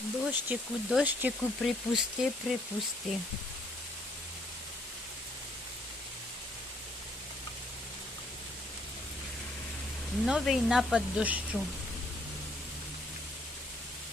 Дощику, дощику, припусти, припусти. Новий напад дощу.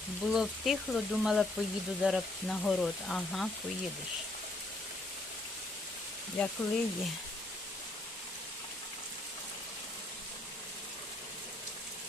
Було втихло, думала, поїду зараз на город. Ага, поїдеш. Як лиє.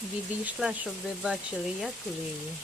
Відійшла, щоб ви бачили, як лиє.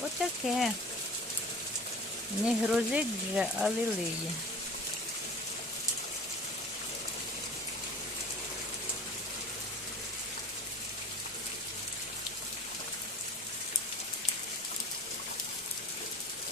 Отаке. Не грозить вже, але лиє.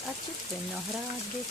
А тут виноградик.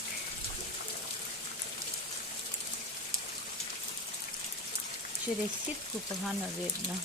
Через сітку погано видно.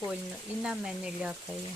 Прикольно і на мене ляпає.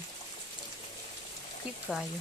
Тікаю.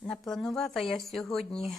Напланувала я сьогодні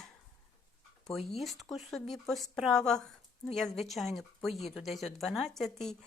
поїздку собі по справах. Ну, я, звичайно, поїду десь о 12-й.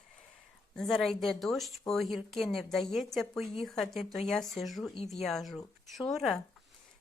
Зараз йде дощ, по огірки не вдається поїхати, то я сижу і в'яжу. Вчора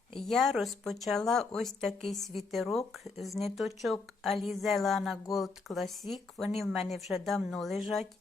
я розпочала ось такий світерок з ниточок Alize Lana Gold Classic. Вони в мене вже давно лежать.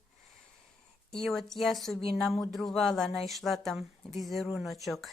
І от я собі намудрувала, знайшла там візеруночок.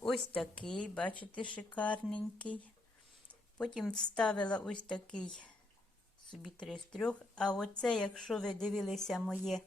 Ось такий, бачите, шикарненький. Потім вставила ось такий собі три з трьох. А оце, якщо ви дивилися моє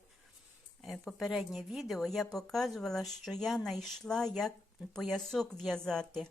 е, попереднє відео, я показувала, що я знайшла, як поясок в'язати.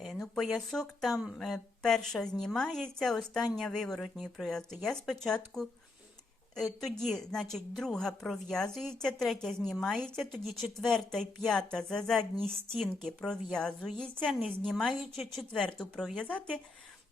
Е, Ну, поясок там е, перша знімається, остання виворотньою пров'язується. Я спочатку, тоді, значить, друга пров'язується, третя знімається, тоді четверта і п'ята за задні стінки пров'язується, не знімаючи четверту пров'язати,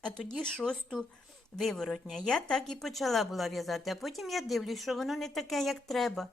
а тоді шосту виворотня. Я так і почала була в'язати, а потім я дивлюсь, що воно не таке, як треба.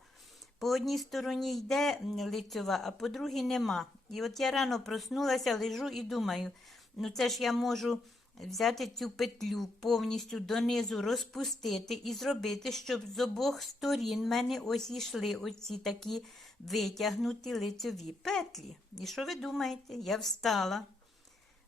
По одній стороні йде лицьова, а по другій нема. І от я рано проснулася, лежу і думаю, ну це ж я можу взяти цю петлю повністю донизу розпустити і зробити, щоб з обох сторін в мене ось йшли оці такі витягнуті лицьові петлі. І що ви думаєте? Я встала.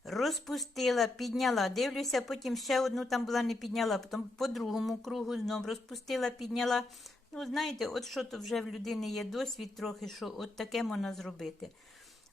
Розпустила, підняла, дивлюся, потім ще одну там була не підняла, потім по другому кругу знов розпустила, підняла. Ну, знаєте, от що то вже в людини є досвід трохи, що от таке можна зробити.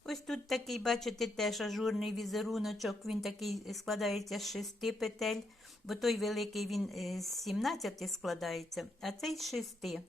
Ось тут такий, бачите, теж ажурний візеруночок, він такий складається з шести петель, бо той великий він е, з 17 складається, а цей з шести.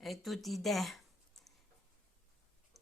Е, Тут йде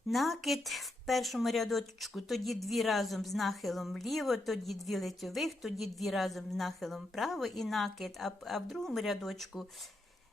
Накид в першому рядочку, тоді дві разом з нахилом вліво, тоді дві лицьових, тоді дві разом з нахилом вправо і накид, а, в другому рядочку,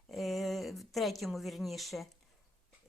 е, в третьому вірніше,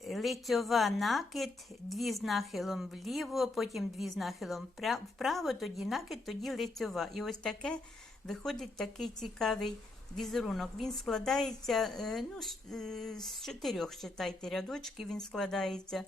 лицьова накид, дві з нахилом вліво, потім дві з нахилом вправо, тоді накид, тоді лицьова. І ось таке виходить такий цікавий візерунок. Він складається е, ну, з, е, чотирьох, читайте, рядочків, він складається.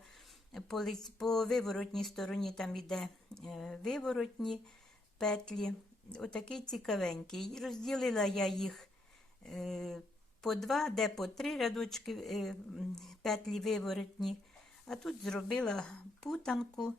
По, по виворотній стороні там йде е, виворотні петлі. Отакий цікавенький. Розділила я їх по два, де по три рядочки е, петлі виворотні. А тут зробила путанку.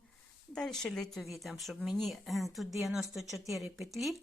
Далі лицьові, там, щоб мені е, тут 94 петлі,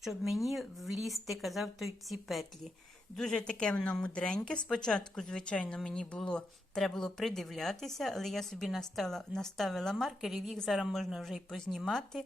щоб мені влізти, казав той ці петлі. Дуже таке воно мудреньке. Спочатку, звичайно, мені було, треба було придивлятися, але я собі настала, наставила маркерів, їх зараз можна вже й познімати.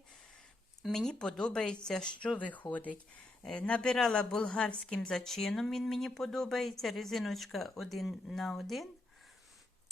Мені подобається, що виходить. Е, Набирала болгарським зачином, він мені подобається, резиночка один на один.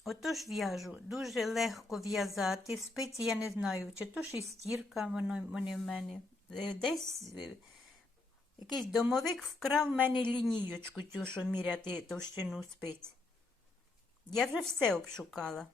Отож в'яжу, дуже легко в'язати. Спиці я не знаю, чи то шестірка вони в мене. Е, Десь е, якийсь домовик вкрав в мене лінієчку, цю, що міряти товщину спиць. Я вже все обшукала.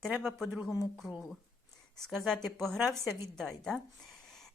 Треба по другому кругу. Сказати, погрався, віддай. Да?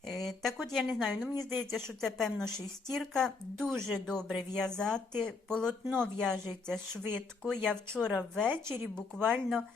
Е, так от я не знаю, ну мені здається, що це певно шестірка. Дуже добре в'язати. Полотно в'яжеться швидко. Я вчора ввечері буквально,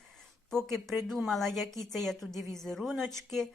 поки придумала, які це я туди візеруночки,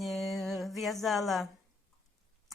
е, в'язала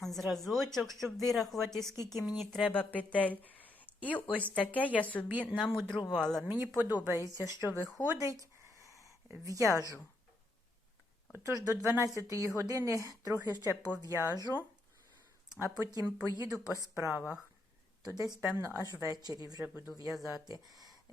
зразочок, щоб вирахувати, скільки мені треба петель. І ось таке я собі намудрувала. Мені подобається, що виходить, в'яжу. Отож, до 12 години трохи ще пов'яжу, а потім поїду по справах. То десь, певно, аж ввечері вже буду в'язати.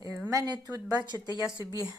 Е, В мене тут, бачите, я собі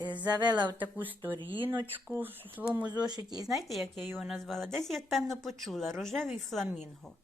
е, завела таку сторіночку в своєму зошиті. І знаєте, як я його назвала? Десь я, певно, почула рожевий фламінго.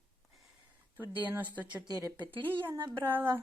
Тут 94 петлі я набрала.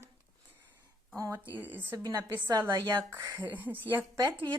От, і собі написала, як, як петлі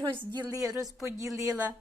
розподілила.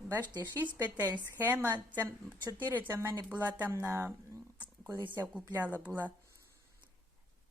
Бачите, 6 петель, схема. Це 4 це в мене була там на колись я купляла була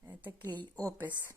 е, такий опис.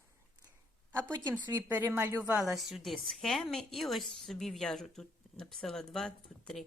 А потім собі перемалювала сюди схеми і ось собі в'яжу. Тут написала 2, тут 3.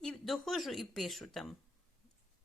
І доходжу і пишу там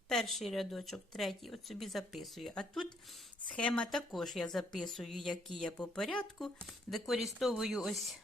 перший рядочок, третій, от собі записую. А тут схема також я записую, які я по порядку. Використовую ось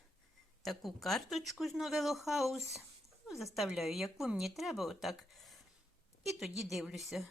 таку карточку з Novelo House. Ну, заставляю, яку мені треба, отак. І тоді дивлюся,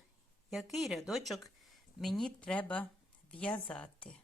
який рядочок мені треба в'язати.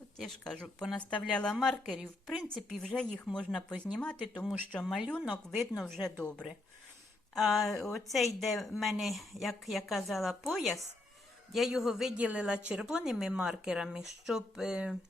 От я ж кажу, понаставляла маркерів, в принципі, вже їх можна познімати, тому що малюнок видно вже добре. А оцей, де в мене, як я казала, пояс, я його виділила червоними маркерами, щоб е,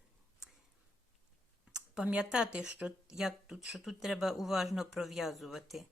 пам'ятати, що, як тут, що тут треба уважно пров'язувати.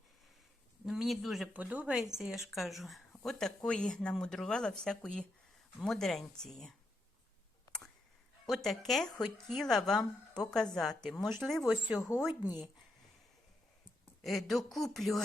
Ну, мені дуже подобається, я ж кажу, отакої намудрувала всякої мудренції. Отаке хотіла вам показати. Можливо, сьогодні е, докуплю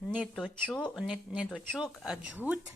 не точок, не, не а джгут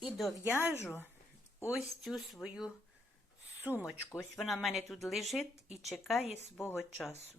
і дов'яжу ось цю свою сумочку. Ось вона в мене тут лежить і чекає свого часу.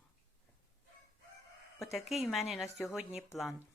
Отакий в мене на сьогодні план.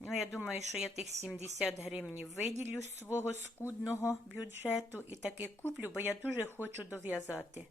Ну, я думаю, що я тих 70 гривень виділю з свого скудного бюджету і таки куплю, бо я дуже хочу дов'язати.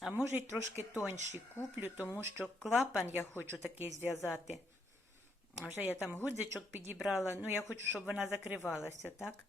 А може й трошки тонші куплю, тому що клапан я хочу такий зв'язати. Вже я там гудзичок підібрала, ну я хочу, щоб вона закривалася, так?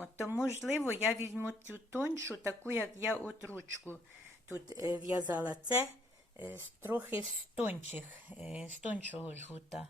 От, то, можливо, я візьму цю тоншу, таку, як я от ручку тут е, в'язала. Це е, трохи з тончих, е, з тончого жгута.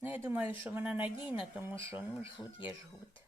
Ну, я думаю, що вона надійна, тому що ну, жгут є жгут.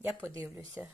Я подивлюся.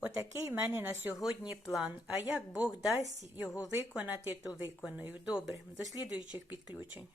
Отакий в мене на сьогодні план. А як Бог дасть його виконати, то виконую. Добре, до слідуючих підключень.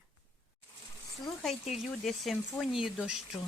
Слухайте, люди, симфонію дощу.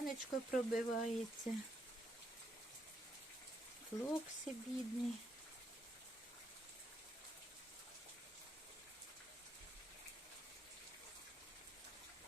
Сонечко пробивається. Флокси бідний.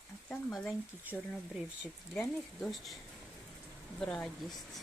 А там маленький чорнобривчик. Для них дощ в радість.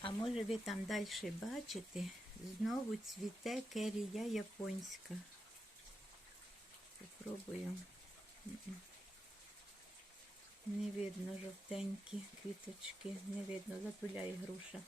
А може ви там далі бачите, знову цвіте керія японська. Попробуємо. Не видно жовтенькі квіточки, не видно, затуляє груша.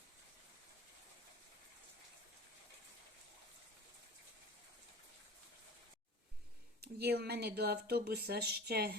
Є в мене до автобуса ще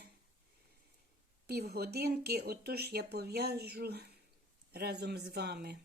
півгодинки, отож я пов'яжу разом з вами.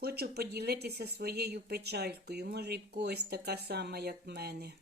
Хочу поділитися своєю печалькою, може і когось така сама, як в мене.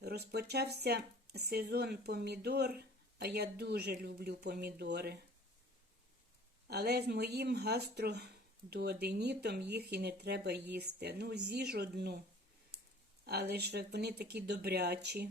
Розпочався сезон помідор, а я дуже люблю помідори. Але з моїм гастродуоденітом їх і не треба їсти. Ну, з'їж одну. Але ж вони такі добрячі.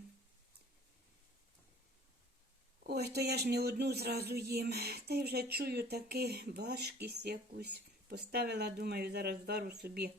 Ой, то я ж не одну зразу їм. Та й вже чую таки важкість якусь. Поставила, думаю, зараз звару собі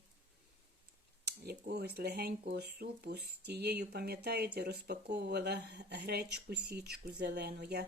якогось легенького супу з тією, пам'ятаєте, розпаковувала гречку січку зелену. Я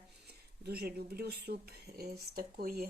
дуже люблю суп е, з такої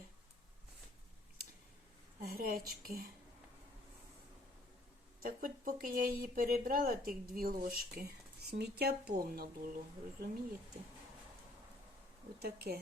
гречки. Так от, поки я її перебрала, тих дві ложки, сміття повно було, розумієте? Отаке.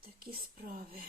Такі справи.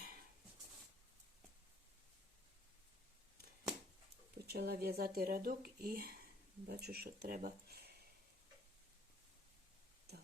Почала в'язати рядок і бачу, що треба. Так.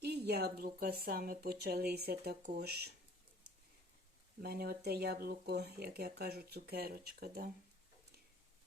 І яблука саме почалися також. У мене оте яблуко, як я кажу, цукерочка, да?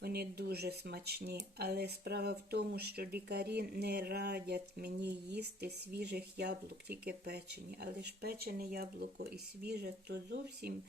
Вони дуже смачні, але справа в тому, що лікарі не радять мені їсти свіжих яблук, тільки печені. Але ж печене яблуко і свіже то зовсім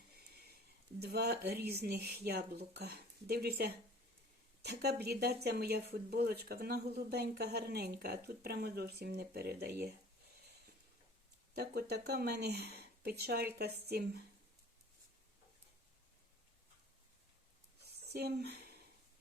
два різних яблука. Дивлюся, така бліда ця моя футболочка, вона голубенька, гарненька, а тут прямо зовсім не передає. Так от така в мене печалька з цим. З цим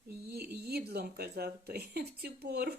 їдлом, казав той, в цю пору.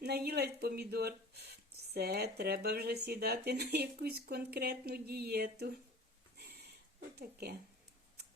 Наїлась помідор. Все, треба вже сідати на якусь конкретну дієту. Отаке.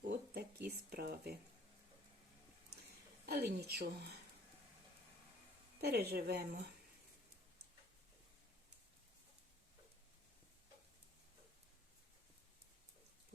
От такі справи. Але нічого. Переживемо.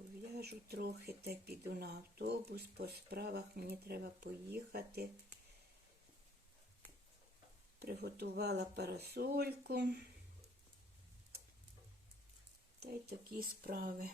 Пов'яжу трохи та піду на автобус. По справах мені треба поїхати. Приготувала парасольку. Та й такі справи.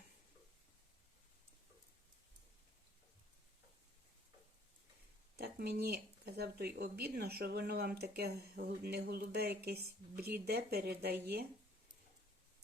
Так мені казав той обідно, що воно вам таке не голубе, якесь бліде передає.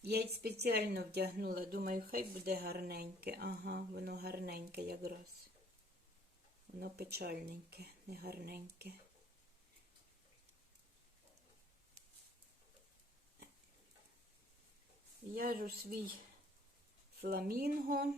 Я й спеціально вдягнула, думаю, хай буде гарненьке. Ага, воно гарненьке якраз. Воно печальненьке, не гарненьке. В'яжу свій фламінго,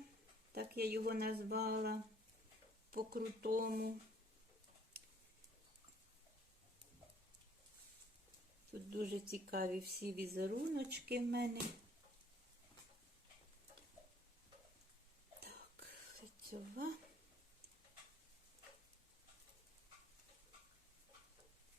так я його назвала по крутому. Тут дуже цікаві всі візеруночки в мене. Так, лицьова.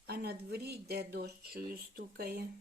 А на дворі йде дощ, чую, стукає.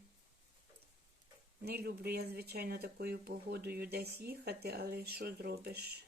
Не люблю я, звичайно, такою погодою десь їхати, але що зробиш?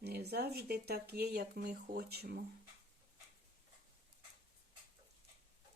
Не завжди так є, як ми хочемо.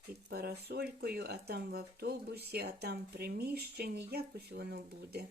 Під парасолькою, а там в автобусі, а там в приміщенні. Якось воно буде.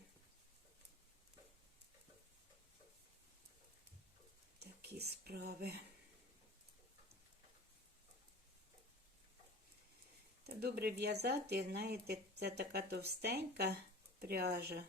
Такі справи. Та добре в'язати, знаєте, це така товстенька пряжа.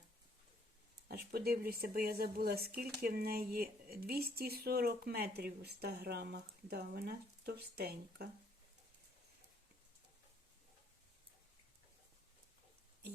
Аж подивлюся, бо я забула, скільки в неї 240 метрів у 100 грамах. Да, вона товстенька.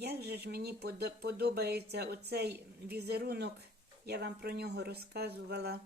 Як же ж мені подобається оцей візерунок, я вам про нього розказувала.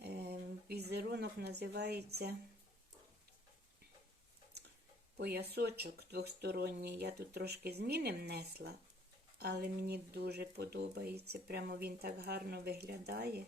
Е, Візерунок називається поясочок двосторонній. Я тут трошки зміни внесла, але мені дуже подобається. Прямо він так гарно виглядає.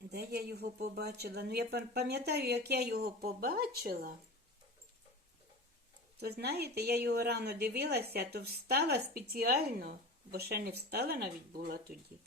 Де я його побачила? Ну, я пам'ятаю, як я його побачила. То знаєте, я його рано дивилася, то встала спеціально, бо ще не встала навіть була тоді.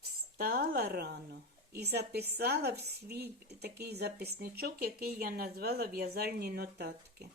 Встала рано і записала в свій такий записничок, який я назвала в'язальні нотатки.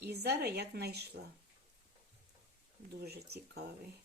І зараз як знайшла. Дуже цікавий.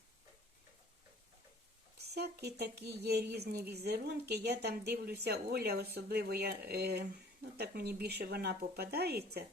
Всякі такі є різні візерунки. Я там дивлюся, Оля, особливо я, е, ну так мені більше вона попадається,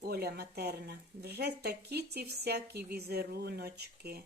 Оля матерна. Вже такі ці всякі візеруночки.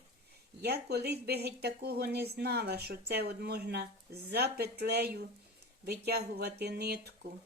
Я колись би геть такого не знала, що це от можна за петлею витягувати нитку.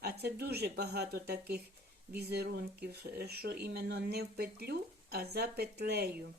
А це дуже багато таких візерунків, що іменно не в петлю, а за петлею.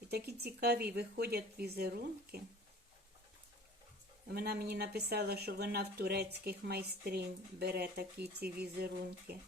І такі цікаві виходять візерунки. Вона мені написала, що вона в турецьких майстринь бере такі ці візерунки.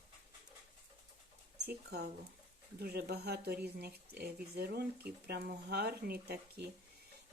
Цікаво. Дуже багато різних е, візерунків, прямо гарні такі.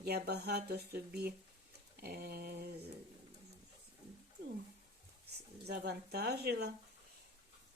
Я багато собі е, ну, завантажила.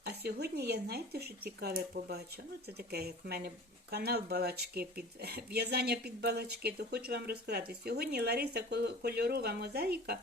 А сьогодні я знаєте, що цікаве побачила? Ну, це таке, як в мене канал балачки під в'язання під балачки, то хочу вам розказати. Сьогодні Лариса Кольорова мозаїка.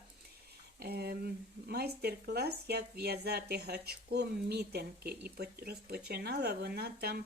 Ем, Майстер-клас, як в'язати гачком мітинки. І розпочинала вона там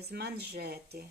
з манжети.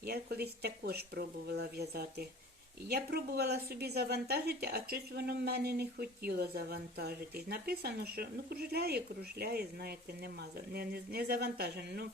Я колись також пробувала в'язати. Я пробувала собі завантажити, а щось воно в мене не хотіло завантажитись. Написано, що ну кружляє, кружляє, знаєте, нема не, не, не завантажено. Ну,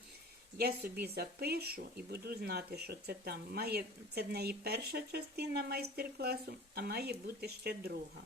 я собі запишу і буду знати, що це там. Має, це в неї перша частина майстер-класу, а має бути ще друга.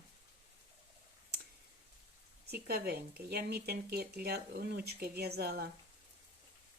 Цікавеньке. Я мітинки для онучки в'язала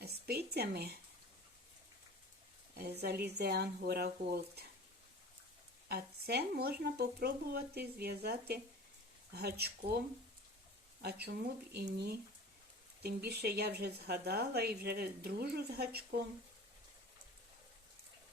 спицями е, з Alize Angora Gold. А це можна попробувати зв'язати гачком. А чому б і ні? Тим більше я вже згадала і вже дружу з гачком.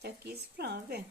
Такі справи.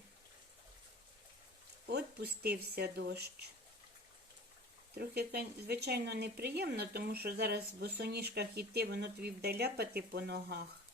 От пустився дощ. Трохи, звичайно, неприємно, тому що зараз в босоніжках іти, воно тобі буде ляпати по ногах.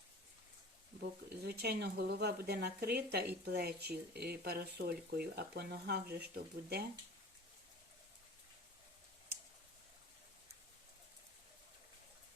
Бо, звичайно, голова буде накрита і плечі парасолькою, а по ногах вже що буде.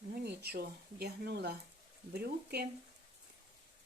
Ну нічого, вдягнула брюки.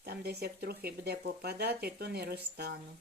Там десь як трохи буде попадати, то не розтану.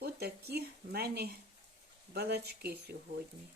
Отакі в мене балачки сьогодні.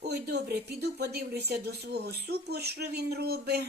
Ой, добре, піду подивлюся до свого супу, що він робить.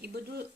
І буду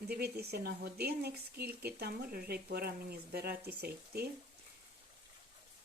дивитися на годинник, скільки там, може вже й пора мені збиратися йти.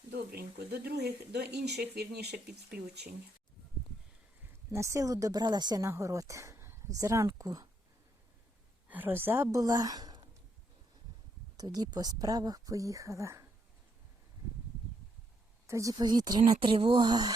Добренько, до других, до інших, вірніше, підключень. На силу добралася на город. Зранку гроза була, тоді по справах поїхала. Тоді повітряна тривога.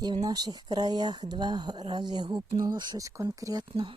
І в наших краях два рази гупнуло щось конкретно.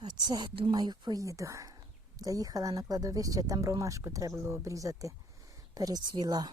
А це, думаю, поїду. Заїхала на кладовище, там ромашку треба було обрізати, перецвіла.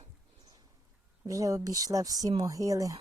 Вже обійшла всі могили.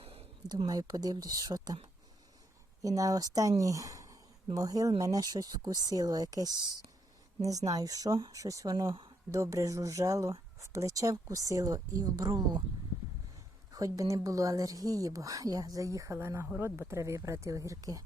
Думаю, подивлюсь, що там. І на останній могил мене щось вкусило, якесь, не знаю що, щось воно добре жужжало, в плече вкусило і в брову. Хоч би не було алергії, бо я заїхала на город, бо треба вибрати огірки,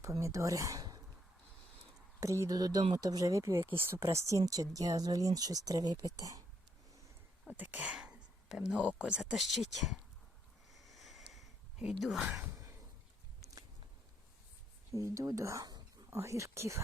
помідори. Приїду додому, то вже вип'ю якийсь супрастін чи діазолін, щось треба випити. Отаке, певно, око затащить. Йду. Йду до огірків.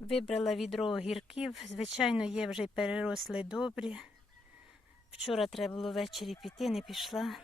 Вибрала відро огірків. Звичайно, є вже й переросли добрі. Вчора треба було ввечері піти, не пішла.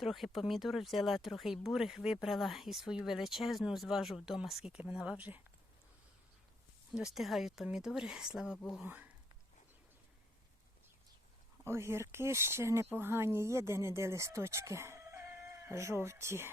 Трохи помідор взяла, трохи й бурих вибрала і свою величезну зважу вдома, скільки вона важить. Достигають помідори, слава Богу. Огірки ще непогані, є де-не-де листочки жовті,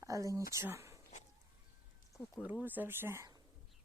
але нічого. Кукуруза вже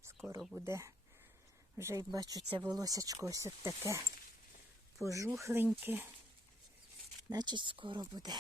скоро буде. Вже й бачу це волосячко ось таке пожухленьке. Значить, скоро буде.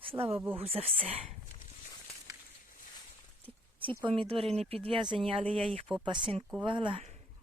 Слава Богу за все. Ці помідори не підв'язані, але я їх попасинкувала.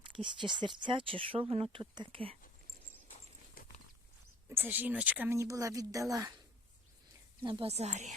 Якісь чи серця, чи що воно тут таке. Це жіночка мені була віддала на базарі.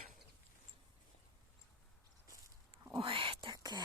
Ой, таке.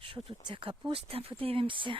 Що тут ця капуста, подивимося.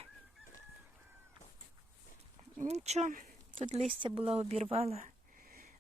Нічого, тут листя була обірвала.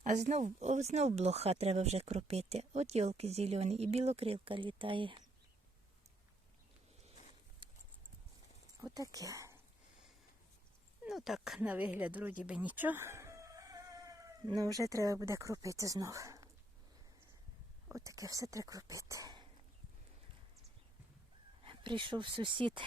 А знов, о, знов блоха треба вже кропити. От йолки зелені і білокрилка літає. Отаке. Ну так, на вигляд вроді би нічого. Ну вже треба буде крупити знов. Отаке все треба крупити. Прийшов сусід,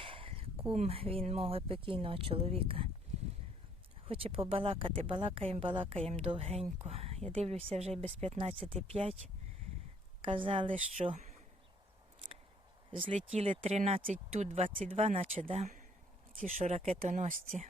кум, він мого покійного чоловіка. Хоче побалакати, балакаємо, балакаємо довгенько. Я дивлюся вже без 15,5. Казали, що злетіли 13 ту 22, наче, да? Ті, що ракетоносці.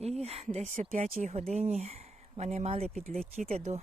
І десь о 5 годині вони мали підлетіти до,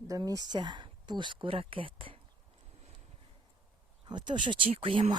до місця пуску ракет. Отож очікуємо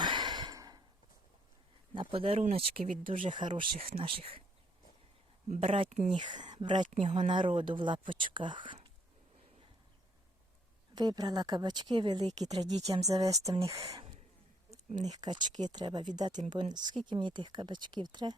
на подаруночки від дуже хороших наших братніх, братнього народу в лапочках. Вибрала кабачки великі, треба дітям завести в них, в них качки треба віддати, бо скільки мені тих кабачків треба,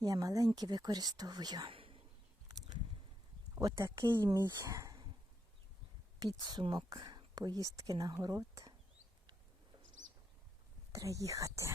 я маленькі використовую. Отакий мій підсумок поїздки на город. Треба їхати.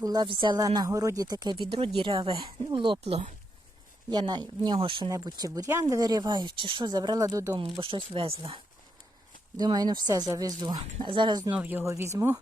Була взяла на городі таке відро діряве, ну лопло. Я на, в нього що-небудь чи бур'ян вириваю, чи що, забрала додому, бо щось везла. Думаю, ну все завезу. А зараз знов його візьму,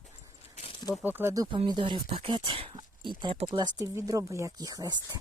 бо покладу помідори в пакет і треба покласти в відро, бо як їх вести.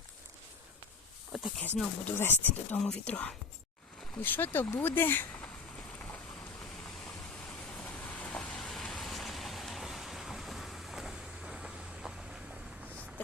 Отаке знов буду вести додому відро. І що то буде?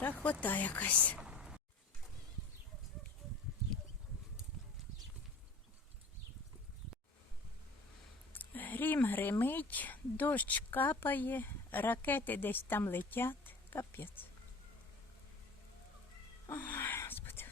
Страхота якась. Грім гримить, дощ капає, ракети десь там летять. Капець. Ой, Господи.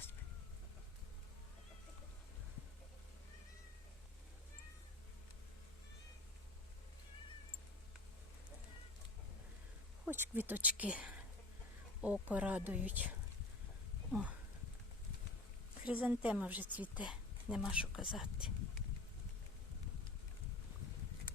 Хоч квіточки око радують. О, хризантема вже цвіте, нема що казати.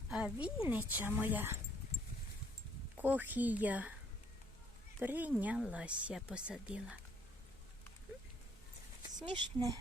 А вінича моя кохія прийнялася, посадила. Смішне.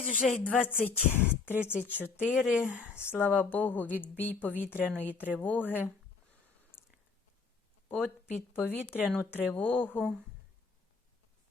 Ось вже й 20.34. Слава Богу, відбій повітряної тривоги. От під повітряну тривогу,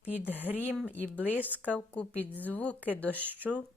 під грім і блискавку, під звуки дощу.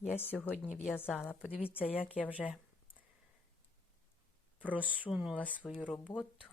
Я сьогодні в'язала. Подивіться, як я вже просунула свою роботу.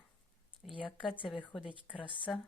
Яка це виходить краса.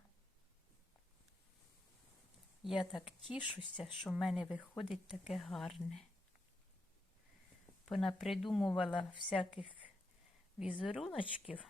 Я так тішуся, що в мене виходить таке гарне. Понапридумувала всяких візеруночків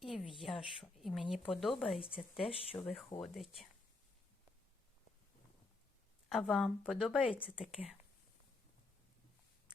і в'яжу. І мені подобається те, що виходить. А вам подобається таке?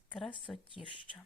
Красотіща.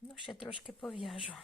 Ну, ще трошки пов'яжу.